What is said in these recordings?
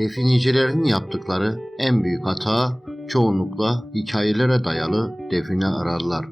Definicilerin yaptıkları en büyük hata çoğunlukla hikayelere dayalı define ararlar.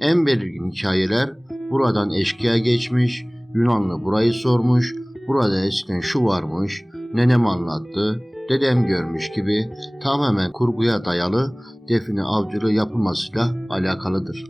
En belirgin hikayeler buradan eşkıya geçmiş, Yunanlı burayı sormuş, burada eskiden şu varmış, nenem anlattı, dedem görmüş gibi tamamen kurguya dayalı define avcılığı yapılmasıyla alakalıdır.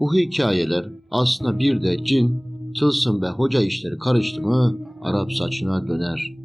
Bu hikayeler aslında bir de cin, tılsım ve hoca işleri karıştı mı Arap saçına döner.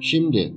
Şimdi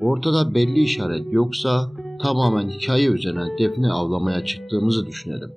ortada belli işaret yoksa tamamen hikaye üzerine define avlamaya çıktığımızı düşünelim.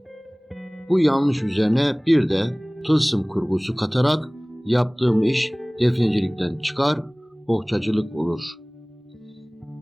Bu yanlış üzerine bir de tılsım kurgusu katarak yaptığım iş definecilikten çıkar, bohçacılık olur.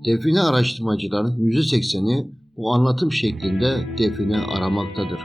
Define araştırmacıların %80'i bu anlatım şeklinde define aramaktadır.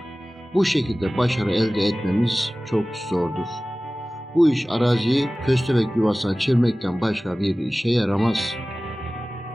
Bu şekilde başarı elde etmemiz çok zordur. Bu iş araziyi köstebek yuvasına çevirmekten başka bir işe yaramaz.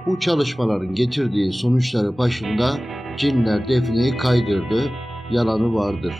Bu çalışmaların getirdiği sonuçları başında cinler defineyi kaydırdı, yalanı vardır.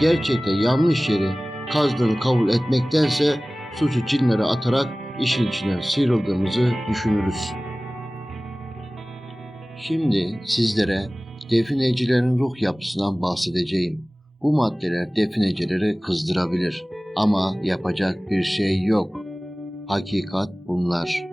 Gerçekte yanlış yeri kazdığını kabul etmektense suçu cinlere atarak işin içinden sıyrıldığımızı düşünürüz. Şimdi sizlere definecilerin ruh yapısından bahsedeceğim. Bu maddeler definecileri kızdırabilir ama yapacak bir şey yok. Hakikat bunlar.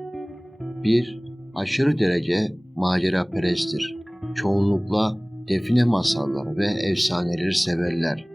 1. Aşırı derece macera peresttir. Çoğunlukla define masalları ve efsaneleri severler.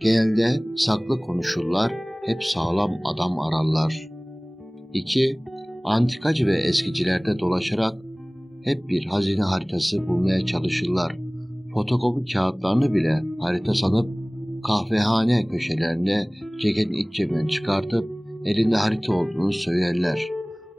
Genelde saklı konuşurlar, hep sağlam adam ararlar. 2. Antikacı ve eskicilerde dolaşarak hep bir hazine haritası bulmaya çalışırlar. Fotokopi kağıtlarını bile harita sanıp kahvehane köşelerinde ceketin iç cebinden çıkartıp elinde harita olduğunu söylerler.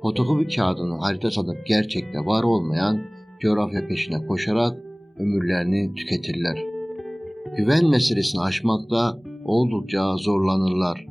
Fotokopi kağıdını harita sanıp gerçekte var olmayan coğrafya peşine koşarak ömürlerini tüketirler. Güven meselesini aşmakta oldukça zorlanırlar.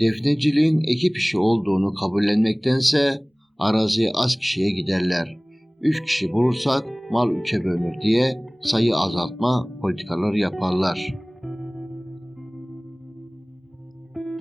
Defneciliğin ekip işi olduğunu kabullenmektense araziye az kişiye giderler. Üç kişi bulursak mal üçe bölünür diye sayı azaltma politikaları yaparlar.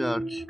4.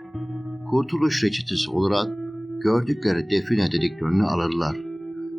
Kurtuluş reçetesi olarak gördükleri define dediklerini alırlar.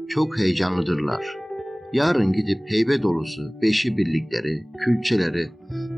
Çok heyecanlıdırlar. Yarın gidip heybe dolusu beşi birlikleri, külçeleri,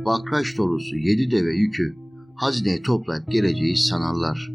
bakraç dolusu yedi deve yükü hazineyi toplayıp geleceği sanarlar.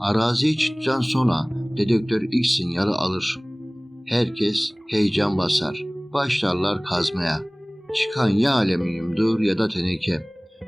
Araziye çıktıktan sonra dedektör ilk sinyali alır. Herkes heyecan basar. Başlarlar kazmaya. Çıkan ya alüminyumdur ya da teneke.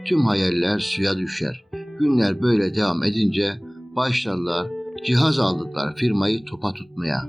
Tüm hayaller suya düşer. Günler böyle devam edince başlarlar cihaz aldıkları firmayı topa tutmaya.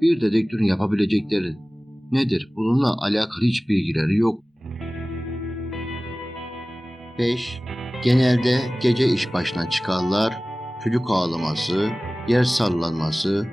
Bir dedektörün yapabilecekleri nedir? Bununla alakalı hiç bilgileri yok. 5. Genelde gece iş başına çıkarlar. Çocuk ağlaması, yer sallanması,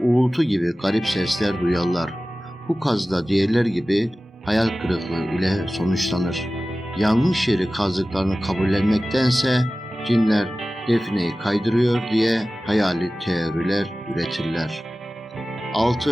uğultu gibi garip sesler duyarlar. Bu kazda diğerler gibi hayal kırıklığı ile sonuçlanır. Yanlış yeri kazdıklarını kabullenmektense cinler defineyi kaydırıyor diye hayali teoriler üretirler. 6.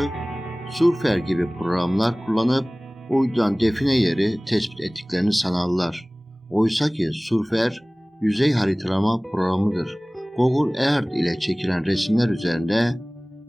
Surfer gibi programlar kullanıp uydudan define yeri tespit ettiklerini sanarlar. Oysa ki Surfer yüzey haritalama programıdır. Google Earth ile çekilen resimler üzerinde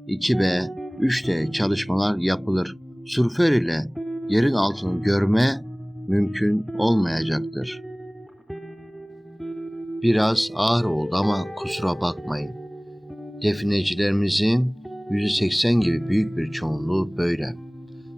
2B, 3D çalışmalar yapılır. Surfer ile yerin altını görme mümkün olmayacaktır. Biraz ağır oldu ama kusura bakmayın. Definecilerimizin %80 gibi büyük bir çoğunluğu böyle.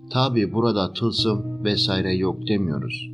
Tabi burada tılsım vesaire yok demiyoruz.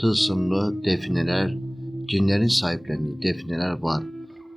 Tılsımlı defineler, cinlerin sahiplendiği defineler var.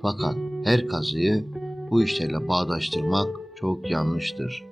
Fakat her kazıyı bu işlerle bağdaştırmak çok yanlıştır.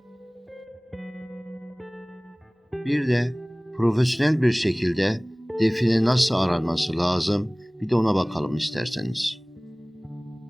Bir de profesyonel bir şekilde define nasıl aranması lazım bir de ona bakalım isterseniz.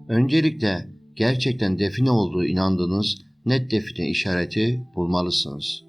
Öncelikle gerçekten define olduğu inandığınız net define işareti bulmalısınız.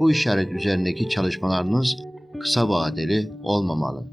Bu işaret üzerindeki çalışmalarınız kısa vadeli olmamalı.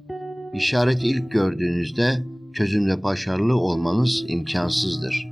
İşareti ilk gördüğünüzde çözümde başarılı olmanız imkansızdır.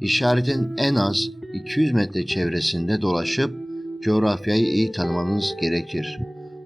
İşaretin en az 200 metre çevresinde dolaşıp coğrafyayı iyi tanımanız gerekir.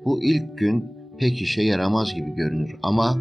Bu ilk gün pek işe yaramaz gibi görünür ama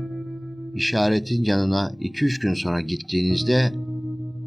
işaretin yanına 2-3 gün sonra gittiğinizde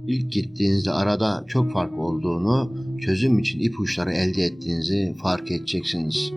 ilk gittiğinizde arada çok fark olduğunu, çözüm için ipuçları elde ettiğinizi fark edeceksiniz.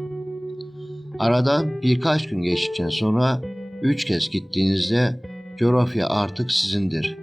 Arada birkaç gün geçtikten sonra üç kez gittiğinizde coğrafya artık sizindir.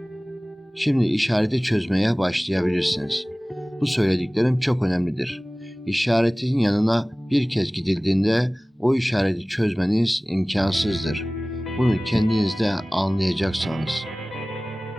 Şimdi işareti çözmeye başlayabilirsiniz. Bu söylediklerim çok önemlidir. İşaretin yanına bir kez gidildiğinde o işareti çözmeniz imkansızdır. Bunu kendinizde anlayacaksınız.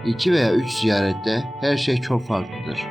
İki veya üç ziyarette her şey çok farklıdır.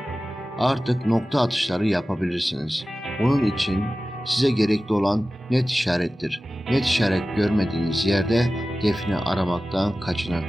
Artık nokta atışları yapabilirsiniz. Onun için size gerekli olan net işarettir. Net işaret görmediğiniz yerde define aramaktan kaçının.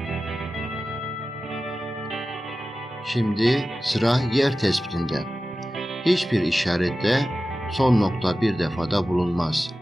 Şimdi sıra yer tespitinde. Hiçbir işarette son nokta bir defada bulunmaz.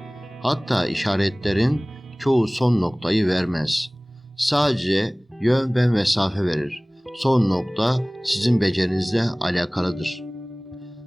Hatta işaretlerin çoğu son noktayı vermez. Sadece yön ve mesafe verir. Son nokta sizin becerinizle alakalıdır.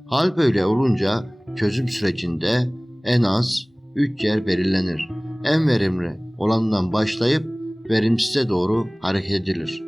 Hal böyle olunca çözüm sürecinde en az 3 yer belirlenir. En verimli olandan başlayıp verimsize doğru hareket edilir.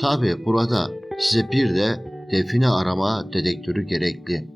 Tabi burada size bir de define arama dedektörü gerekli.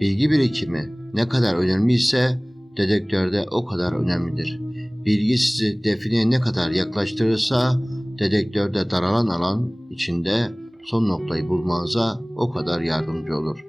Bilgi birikimi ne kadar önemliyse dedektörde o kadar önemlidir. Bilgi sizi defineye ne kadar yaklaştırırsa dedektörde daralan alan içinde son noktayı bulmanıza o kadar yardımcı olur.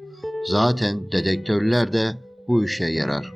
Zaten dedektörler de bu işe yarar.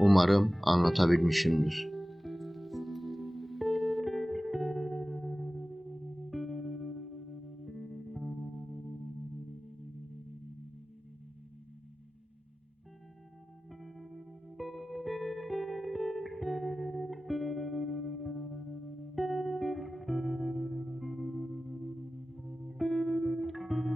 Umarım anlatabilmişimdir.